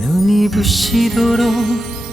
눈이 부시도록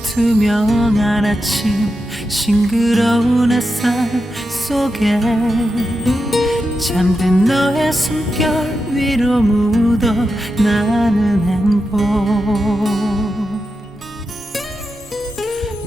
투명한 아침 싱그러운 햇살 속에 잠든 너의 숨결 위로 묻어 나는 행복.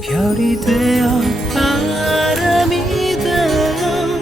별이 되어 바람이 되어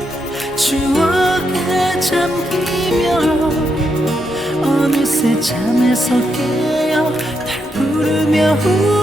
추억에 잠기며 어느새 잠에서 깨어 날 부르며 웃